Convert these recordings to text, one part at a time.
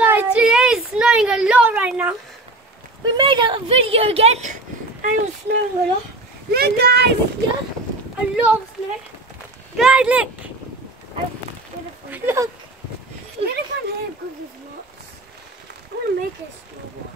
guys, today is snowing a lot right now. We made a video again and it was snowing a lot. Look guys, yeah, a lot of snow. Guys, look. Look. Get it from here because there's lots. I want to make a snowball.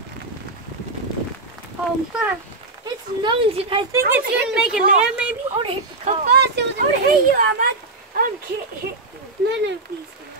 Oh um, man, it's snowing. today. I think I it's gonna make an air maybe. I want to hit the car. first it was I want to hit you, Ahmad. I want to hit, hit you. No, no, please.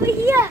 Over here.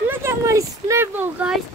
Look at my snowball, guys.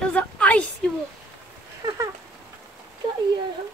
It was an icy ball. Got you.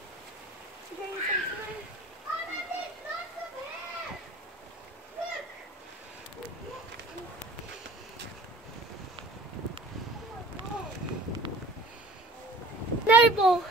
Snowball.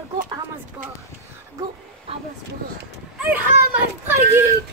My god, Ahmad's ball. I got Ahmad's ball. I have my buggy.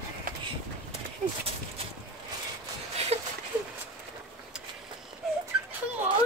Come on.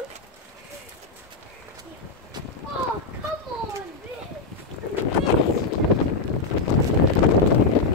Oh, come on,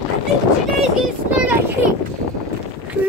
I think today's gonna snow like heat.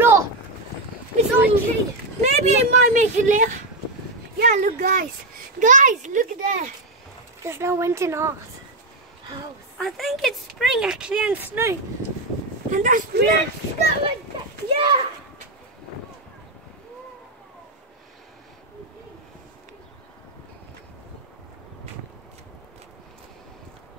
Lot. It's like mm. heat. Maybe it might make it later. Yeah, look, guys. Guys, look there. The no went in ours. House. I think it's spring actually and snow. And that's real. Let's go and Yeah.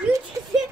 You just hit,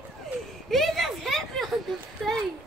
you just hit me on the face.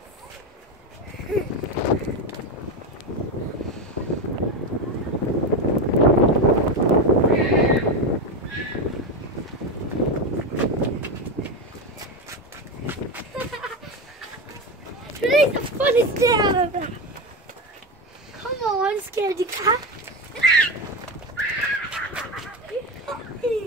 Come on, scaredy cat.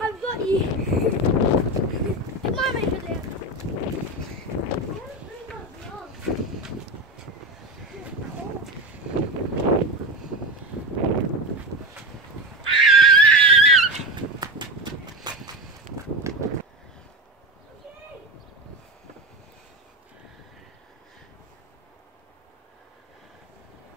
I've got you. Make it there.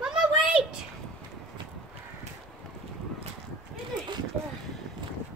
Mama, wait!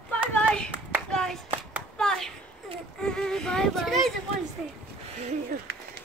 Bye bye, guys. Bye. Bye bye. Today's a Wednesday.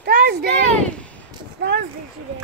Thursday. It's Thursday today.